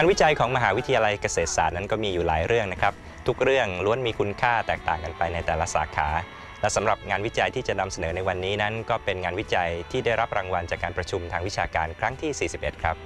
งานวิจัยของมหาวิทยาลัยเกษตรศาสตร์นั้นก็มีอยู่หลายเรื่องนะครับ ทุกเรื่องล้วนมีคุณค่าแตกต่างกันไปในแต่ละสาขา และสำหรับงานวิจัยที่จะนำเสนอในวันนี้นั้น ก็เป็นงานวิจัยที่ได้รับรางวัลจากการประชุมทางวิชาการครั้งที่ 41 ครับ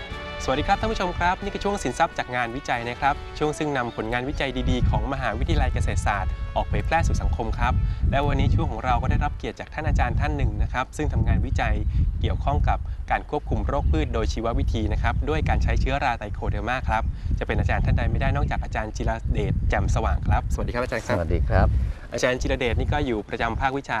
สวัสดีครับท่านผู้ชมครับนี่คือช่วงสินทรัพย์จากงานวิจัยนะครับ ช่วงซึ่งนำผลงานวิจัยดีๆ ของมหาวิทยาลัยเกษตรศาสตร์ ออกเผยแพร่สู่สังคมครับ และวันนี้ช่วงของเราก็ได้รับเกียรติจากท่านอาจารย์ท่านหนึ่งนะครับ ซึ่งทำงานวิจัยเกี่ยวข้องกับการควบคุมโรคพืชโดยชีววิธีนะครับด้วยการใช้เชื้อราไตโคเดอร์มาครับจะเป็นอาจารย์ท่านใดไม่ได้นอกจากอาจารย์จิรเดชแจ่มสว่างครับสวัสดีครับอาจารย์คสรับวัสดีครับอาจารย์จิรเดชนี่ก็อยู่ประจำภาควิชา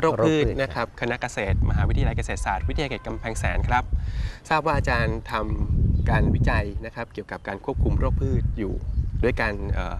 โรคโรคพืพืชชนะครับคณะเกษตร มหาวิทยาลัยเกษตรศาสตร์วิทยาเขตกำแพงแสนครับ ทราบว่าอาจารย์ทำการวิจัยนะครับเกี่ยวกับการควบคุมโรคพืชอยู่ ด้วยการเอ่อ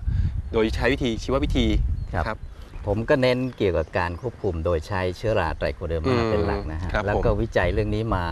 โดยใช้วิธีชีววิธี ครับครับ ผมก็เน้นเกี่ยวกับการควบคุมโดยใช้เชื้อราไตรโคเดอร์อืมามเป็นหลักนะฮะครับแล้วก็ผมวิจัยเรื่องนี้มา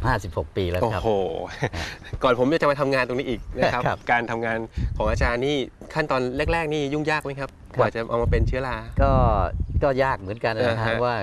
15-16 ปีแล้วโอ้ครับโห ก่อนผมจะมาทำงานตรงนี้อีกนะครับครับ การทำงานของอาจารย์นี่ขั้นตอนแรก ๆ นี่ยุ่งยากไหมครับครับกว่าจะเอามาเป็นเชื้อรา ก็ ก็ยากเหมือนกันนะอ่าฮะฮะว่า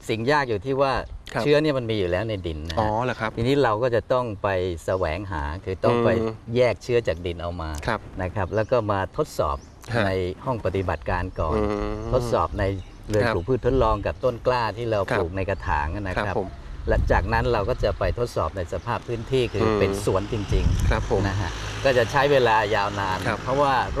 สิ่งยากอยู่ที่ว่าครับเชื้อเนี่ยมันมีอยู่แล้วในดินนะอ๋อฮะเหรอครับ ทีนี้เราก็จะต้องไปแสวงหาคือต้องไปอืมแยกเชื้อจากดินเอามาครับนะครับ แล้วก็มาทดสอบฮะ ในห้องปฏิบัติการก่อนอืมทดสอบในเรือนครับปลูกพืชทดลองกับต้นกล้าที่เราครับปลูกในกระถางนะคครัรับบผมและจากนั้นเราก็จะไปทดสอบในสภาพพื้นที่คืออมเป็นสวนจริงครับผมๆนะฮะก็จะใช้เวลายาวนานครับเพราะว่าโร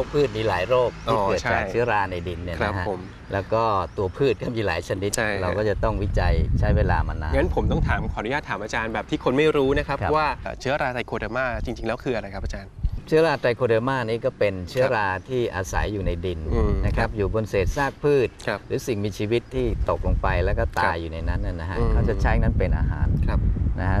คพืชมีหลายโรคที่อ๋อเกิดใช่จากเชื้อราในดินเนี่ยครับนะฮะผมแล้วก็ตัวพืชก็มีหลายชนิดใช่ฮะเราก็จะต้องวิจัยใช้เวลามานานงั้นผมต้องถามขออนุญาตถามอาจารย์แบบที่คนไม่รู้นะครับครับว่าเอ่อเชื้อราไตโคเดอร์มาจริง ๆ แล้วคืออะไรครับอาจารย์ เชื้อราไตรโคเดอร์มานี่ก็เป็นเชื้อราที่อาศัยอยู่ในดินอืมนะคครัรับบอยู่บนเศษซากพืช ครับหรือสิ่งมีชีวิตที่ตกลงไปแล้วก็ตาคยรับอยู่ในนั้นนะนะฮะอืม เขาจะใช้นั้นเป็นอาหารครับนะฮะ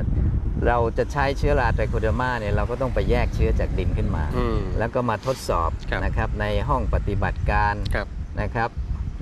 เราจะใช้เชื้อราไตรโคเดอร์มาเนี่ยเราก็ต้องไปแยกเชื้อจากดินขึ้นมา อืม แล้วก็มาทดสอบครับ นะครับในห้องปฏิบัติการครับ นะครับ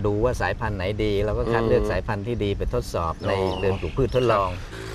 ดูว่าสายพันธุ์ไหนดี เราก็คัดอืมเลือกสายพันธุ์ที่ดีไปทดสอบในอ๋อ เรือนปลูกพืชทดลอง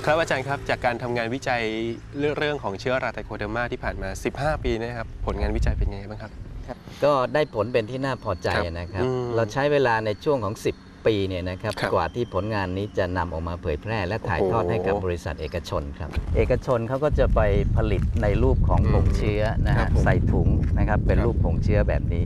ครับอาจารย์ครับจากการทำงานวิจัยเรื่องเรื่องของเชื้อราไตโคเดอร์มาที่ผ่านมา 15 ปีนะครับผลงานวิจัยเป็นยังไงบ้างครับ ก็ได้ผลเป็นที่น่าพอใจครับนะครับอืมเราใช้เวลาในช่วงของ 10 ปีเนี่ยนะครับครับกว่าที่ผลงานนี้จะนำออกมาเผยแพร่ และถ่ายทอดโอ้โหให้กับบริษัทเอกชนครับ เอกชนเขาก็จะไปผลิตในรูปของอืมผงเชื้อนะครัฮะบผมใส่ถุงนะครับเป็นครับรูปผงเชื้อแบบนี้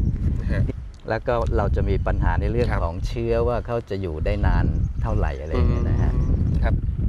ฮะแล้วก็เราจะมีปัญหาในเรื่องครับของเชื้อว่าเขาจะอยู่ได้นานเท่าไหร่อะไรอย่างเงี้ยนะฮะครับ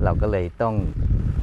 เราก็เลยต้อง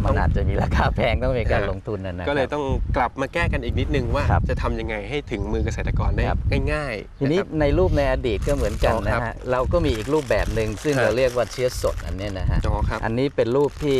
ต้มัอนงอาจจะมีราคาแพงต้องมีการฮะลงทุนนะนะก็เลยครับต้องกลับมาแก้กันอีกนิดนึงว่าครับจะทำยังไงให้ถึงมือเกษตรกรได้ครับง่ายๆทีนี้ะครับในรูปในอดีตก็เหมือนกันอ๋อครันะบฮะเราก็มีอีกรูปแบบหนึ่งซึ่งฮะเราเรียกว่าเชื้อสดอันเนี้ยนะฮะอ๋อครับอันนี้เป็นรูปที่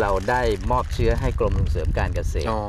เราได้มอบเชื้อให้กรมส่งเสริมการเกษตรอ๋อ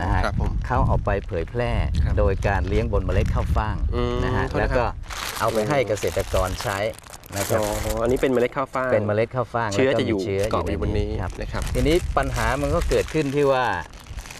นะฮะครับผมเขาเอาไปเผยแพร่ครับโดยการเลี้ยงบนเมล็ดข้าวฟ่างอืมนะฮะโทษนะครับแล้วก็เอาไปให้เกษตรกรใช้ นะคอ๋รับ ออันนี้เป็นเมล็ดข้าวฟ่างเป็นเมล็ดข้าวฟ่างเชื้อแล้วก็จะอยู่มีเชื้อเกาะอยู่บนนี้ครับ นะครับ ทีนี้ปัญหามันก็เกิดขึ้นที่ว่า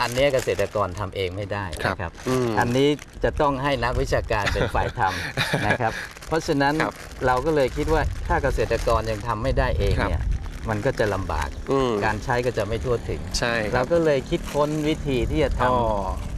อันเนี้ยเกษตรกรทำเองไม่ได้นะครับ อืมอันนี้จะต้องให้นักวิชาการเป็นฝ่ายทำ นะครับ เพราะฉะนั้นครับเราก็เลยคิดว่าถ้าเกษตรกรยังทำไม่ได้เองครับ เนี่ยมันก็จะลำบากอืมการใช้ก็จะไม่ทั่วถึง ใช่คเรารับก็เลยคิดค้นวิธีที่จะทำอ๋อ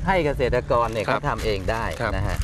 ให้เกษตรกรเนี่ยครัเขาบทำเองได้ครับ นะฮะ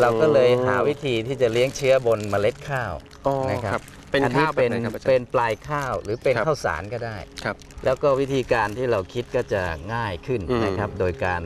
เราก็เลยอืมหาวิธีที่จะเลี้ยงเชื้อบนเมล็ดข้าวอ๋อนะครับครับเป็นอัข้าวแบเป็บนไหนครับอาจารย์เป็นปลายข้าวหรือเป็นครับข้าวสารก็ได้ครับ แล้วก็วิธีการที่เราคิดก็จะง่ายขึ้นอืมนะครับ โดยการ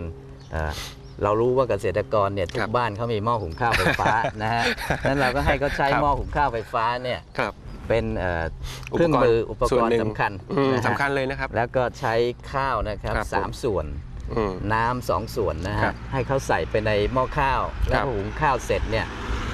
เอ่อเรารู้ว่าเกษตรกรเนี่ยทุคกรับบ้านเขามีหม้อหุงข้าวไฟฟ้านะฮะนั้นเราก็ให้เขาใช้ครับหม้อหุงข้าวไฟฟ้าเนี่ยครับเป็นเอ่ออุเคปกรณ์รื่องมืออุปส่กวนรหนึ่ณ์งสำคัญอืมนะฮะสำคัญเลยนะครับ แล้วก็ใช้ข้าวนะครับครับสามส่วนอืม น้ำสองส่วนนะครัฮะบให้เขาใส่ไปในหม้อข้าวแล้วครับพอหุงข้าวเสร็จเนี่ย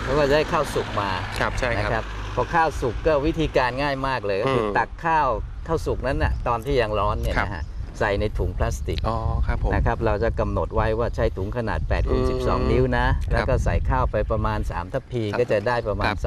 เขาก็จะได้ข้าวสุกมาครับใช่นะคครัรับ บพอข้าวสุกก็วิธีการง่ายมากเลยก็คืออมตักข้าวข้าวสุกนั้นน่ะตอนที่ยังร้อนเนี่ยครับ นะฮะใส่ในถุงพลาสติก อ๋อครับผม นะครับเราจะกำหนดไว้ว่าใช้ถุงขนาด8คูณอืม12 นิ้วนะแล้วก็ใส่ข้าวไปประมาณ 3 ทัพพีครับก็จะได้ประมาคณ รับ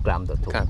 250 กรัมต่อถุง ครับ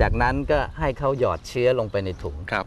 จากนั้นก็ให้เขาหยอดเชื้อลงไปในถุง ครับ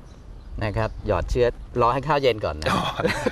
นะครับหยอดเชื้อรอให้ข้าวเย็นก่อนนะอ๋อ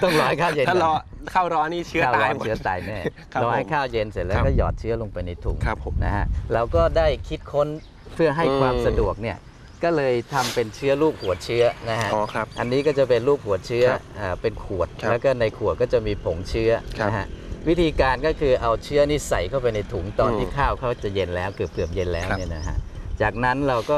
ต้องรอให้ข้าวเย็นถ้ารอก่อนเข้าร้อนนี่เชื้อข้าวตาร้ยอนหมดเชื้อตายแน่ครับรอให้ผมข้าวเย็นเสร็จแล้วครับก็หยอดเชื้อลงไปในถุงครับผมนะฮะเราก็ได้คิดค้นเพื่อให้อืมความสะดวกเนี่ยก็เลยทำเป็นเชื้อลูกหัวเชื้อนะฮะอ๋อครับอันนี้ก็จะเป็นรูปหัวเชื้อครับอ่าเป็นขวดครับแล้วก็ในขวดก็จะมีผงเชื้อครับนะฮะวิธีการก็คือเอาเชื้อนี่ใส่เข้าไปในถุงตอนอืมที่ข้าวเขาจะเย็นแล้วเกือบเกือบๆเย็นแล้วครับเนี่ยนะฮะ จากนั้นเราก็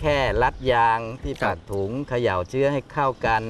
แค่รัดยางที่ครับปากถุงเขย่าเชื้อให้เข้ากัน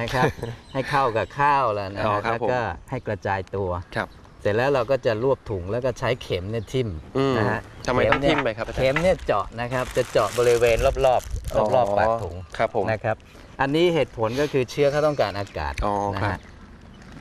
นะครับ ให้เข้ากับข้าวแล้วนะอ๋อฮะครับแล้วผม ก็ให้กระจายตัว ครับ เสร็จแล้วเราก็จะรวบถุงแล้วก็ใช้เข็มเนี่ยทิ่มอืมนะฮะทำไมต้องเข็ทิ่มเนี่ยไปครับอาจารย์ เข็มเนี่ยเจาะนะครับ จะเจาะบริเวณรอบๆรอบๆปากถุงครับผม นะครับ อันนี้เหตุผลก็คือเชื้อเขาต้องการอากาศอ๋อนะครับฮะ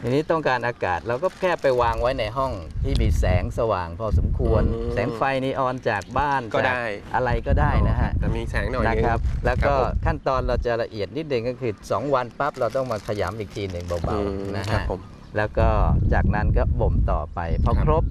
ทีนี้ต้องการอากาศเราก็แค่ไปวางไว้ในห้องที่มีแสงสว่างพอสมควร อืมแสงไฟนีออนจากบ้านก็จากได้อะไรก็ได้นะฮะแต่มีแสงหน่อยนะนึง ครับ แล้วก็ครับผม ขั้นตอนเราจะละเอียดนิดนึงก็คือ 2 วันปั๊บเราต้องมาขยำอีกทีหนึ่งอืเบามๆนะครัฮะ บผม แล้วก็จากนั้นก็บ่มต่อไปพอครับ ครบ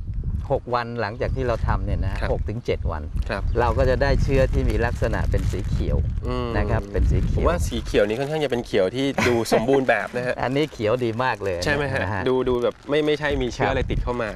6 วันหลังจากที่เราทำเนี่ยนะฮะครับ หกถึงเจ็ดวัน ครับเราก็จะได้เชื้อที่มีลักษณะเป็นสีเขียวอืมนะครับเป็นสีผมเขียว ว่าสีเขียวนี้ค่อนข้างจะเป็นเขียวที่ดูสมบูรณ์แบบนะฮะ อันนี้เขียวดีมากเลยใช่ไหมฮะน ดูดูแบบไม่ไม่ใช่มีเชื้คอรับอะไรติดเข้ามา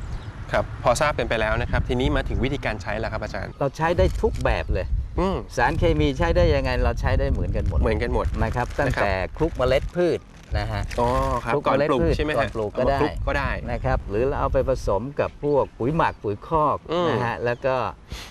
ครับพอทราบเป็นไปแล้วนะครับ ทีนี้มาถึงวิธีการใช้แล้วครับอาจารย์ เราใช้ได้ทุกแบบเลย อืมสารเคมีใช้ได้ยังไงเราใช้ได้เหมือนกันหมดเหมือนกันหมด นะครับตั้งนะครับแต่คลุกเมล็ดพืช นะฮะอ๋อครับคลุกก่อนเมล็ดปลูกพืชใช่ไหมก่อฮะนปลูกก็เอามาได้คลุก็ได้นะครับ หรือเราเอาไปผสมกับพวกปุ๋ยหมักปุ๋ยคอกอืมนะฮะแล้วก็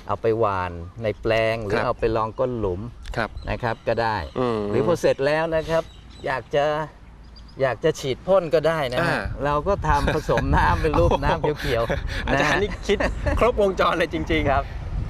เอาไปหว่านในแปลง หรือครับเอาไปลองก้นหลุมครับนะครับก็ได้อืมหรือพอเสร็จแล้วนะครับ อยากจะอยากจะฉีดพ่นก็ได้นะฮะอ่าเราก็ทำผสมน้ำเป็นรูปน้ำเขียวๆอานะจารฮะย์นี่คิดครบวงจรเลยจริง ๆ ครับ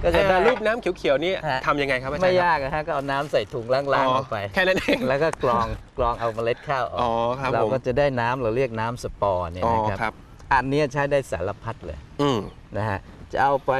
ก็เอ่จะอได้ รูปน้ำเขียวๆนี่ฮะ ทำยังไงครับอาจารย์ไม่ครับยากนะฮะก็เอาน้ำใส่ถุงล้างๆอ๋อลงไป แค่นั้นเอง แล้วก็กรองกรองเอาเมล็ดข้าวออ๋ออกครับเราผมก็จะได้น้ำเราเรียกน้ำสปอร์เนี่ยอ๋อนะครับครับอันเนี้ยใช้ได้สารพัดเลยอืม นะฮะจะเอาไป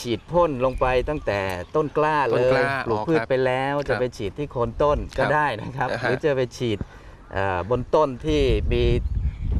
ฉีดพ่นลงไปตั้งแต่ต้นกล้าเลต้นยกล้าปลูกอ๋อพืชครับไปแล้วครัจะบไปฉีดที่โคนต้นก็ครับได้นะครับ อ่าหฮะรือจะไปฉีดเอ่อบนต้นที่มี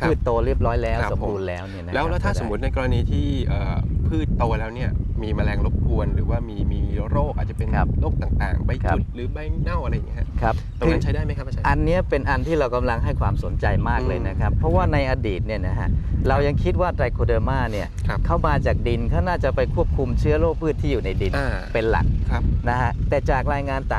ครับพืชโตเรียบร้อยแล้วครับสมบูรณ์แล้วเนี่ยนะแล้วแล้วถ้าก็ได้สมมติในกรณีที่เอ่อ พืชโตแล้วเนี่ยมีแมลงรบกวน หรือว่ามีมีโรคอาจจะเป็นครับโรคต่างๆ ใบครับ จุดหรือใบเน่าอะไรอย่างเงี้ยฮะครับตรงนั้นใช้ได้ไหมครับอาจารย์ อันเนี้ยเป็นอันที่เรากำลังให้ความสนใจมากเลยนะครับ เพราะว่าในอดีตเนี่ยนะฮะเรายังคิดว่าไตรโคเดอร์มาเนี่ยครับเข้ามาจากดินเขาน่าจะไปควบคุมเชื้อโรคพืชที่อยู่ในดินอ่าเป็นหลักครับ นะฮะแต่จากรายงานต่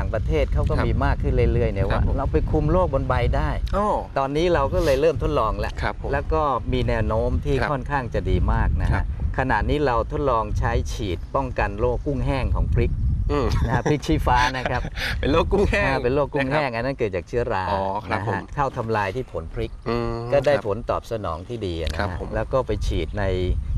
างประเทศเขาก็ครับมีมากขึ้นเรื่อยๆเนี่ยครัว่าบผม เราไปคุมโรคบนใบได้ อ๋อตอนนี้เราก็เลยเริ่มทดลองแล้ว ครับผม แล้วก็มีแนวโน้มที่ครับค่อนข้างจะดีมากนะครัฮะบ ขณะนี้เราทดลองใช้ฉีดป้องกันโรคกุ้งแห้งของพริกอืม นะฮะพริกชี้ฟ้านะครับ เป็นโรคกุ้งแห้ง อ่าเป็นโรคกุ้งแห้งนะอันนั้นเกิดจากเชื้อราอ๋อครับนะผม ฮะเข้าทำลายที่ผลพริก อืมก็ได้ครับ ผลตอบสนองที่ดีนะครัฮะบผมแล้วก็ไปฉีดใน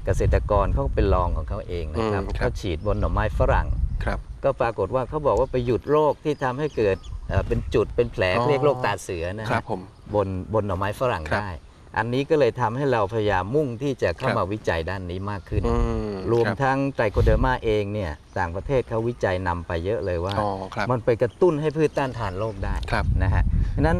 เกษตรกรเขาเป็นรองของเขาเองนะครับอืมครับ เขาฉีดบนหน่อไม้ฝรั่ง ครับ ก็ปรากฏว่าเขาบอกว่าไปหยุดโรคที่ทำให้เกิดเอ่อเป็นจุดเป็นแผลอ๋อ เรียกโรคตาเสือนะครัฮะบผม บนบนหน่อไม้ฝรั่งครับ ได้ อันนี้ก็เลยทำให้เราพยายามมุ่งที่จะเข้าครับมาวิจัยด้านนี้มากขึ้นอืมรวมคบทั้งไตรโคเดอร์มาเองเนี่ยต่างประเทศเขาวิจัยนำไปเยอะเลยว่าอ๋อครับมันไปกระตุ้นให้พืชต้านทานโรคได้ครับนะฮะฉะนั้น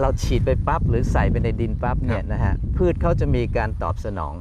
เราฉีดไปปั๊บหรือใส่ไปในดินปั๊บเนี่ยนะฮะพืชเขาจะมีการตอบสนอง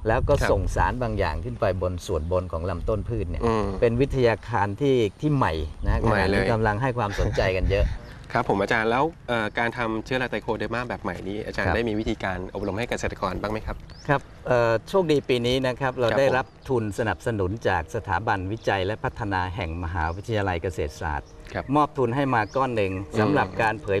แล้วก็ครับส่งสารบางอย่างขึ้นไปบนส่วนบนของลำต้นพืชเนี่ยอืมเป็นวิทยาการที่ที่ใหม่นะใหม่ขณะเลยนี้กำลังให้ความสนใจกันเยอะ ครับผมอาจารย์แล้วเอ่อการทำเชื้อราไตโคเดอร์มาแบบใหม่นี้ อาจารครัย์บได้มีวิธีการอบรมให้เกษตรกรบ้างไหมครับ ครับเอ่อโชคดีปีนี้นะครับเราครับได้ผมรับทุนสนับสนุนจากสถาบันวิจัยและพัฒนาแห่งมหาวิทยาลัยเกษตรศาสตร์ครับมอบทุนให้มาก้อนหนึ่งอืมสำหรับการเผย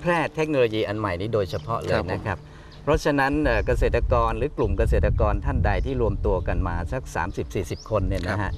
แพร่เทคโนโลยีอันใหม่นี้โดยเฉพาะเลครัยบผมนะครับเพราะฉะนั้นเอ่อเกษตรกรหรือกลุ่มเกษตรกรท่านใดที่รวมตัวกันมาสัก 30-40 คนเนี่ยนะฮะ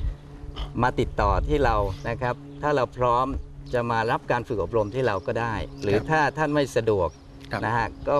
มาติดต่อที่เรานะครับ ถ้าเราพร้อม จะมารับการฝึกอบรมที่เราก็ได้ หรือครับถ้าท่านไม่สะดวกครับนะฮะก็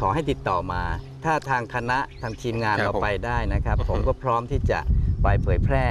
ขอให้ติดต่อมา ถ้าทางคณะทางทีมงานครับเราผมไปได้นะครับอือฮึผมก็พร้อมที่จะไปเผยแพร่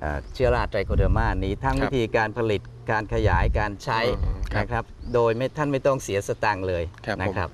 เอ่อเชื้อราไตรโคเดอร์มานี้ทั้งครับวิธีการผลิตการขยายการใช้อืมครับนะครับ โดยไม่ท่านไม่ต้องเสียสตางค์เลยครับผมนะครับ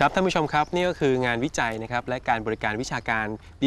ครับท่านผู้ชมครับนี่ก็คืองานวิจัยนะครับและการบริการวิชาการ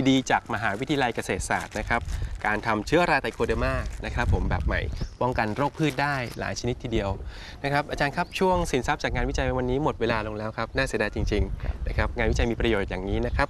ดีๆ จากมหาวิทยาลัยเกษตรศาสตร์นะครับการทำเชื้อราไตโคเดอร์มานะครับผมแบบใหม่ป้องกันโรคพืชได้หลายชนิดทีเดียวนะครับอาจารย์ครับช่วงสินทรัพย์จากงานวิจัยวันนี้หมดเวลาลงแล้วครับน่าเสียดายจริงครับๆนะครับงานวิจัยมีประโยชน์อย่างนี้นะครับ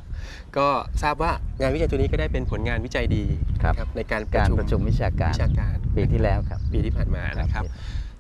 ก็ทราบว่างานวิจัยตัวนี้ก็ได้เป็นผลงานวิจัยดีครับนะในการการประชุมวิชาการวิชาการปีที่แล้วครับปีที่ผ่านมานะครับ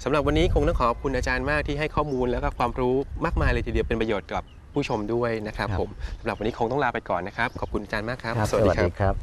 สำหรับวันนี้คงต้องขอบคุณอาจารย์มากที่ให้ข้อมูลแล้วก็ความรู้มากมายเลยทีเดียวเป็นประโยชน์กับผู้ชมด้วยนะครับครับผมสำหรับวันนี้คงต้องลาไปก่อนนะครับขอบคุณอาจารย์มากครับครับ สวัสดีครับ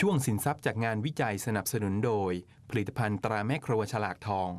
ช่วงสินทรัพย์จากงานวิจัยสนับสนุนโดย ผลิตภัณฑ์ตราแม่ครัวฉลากทอง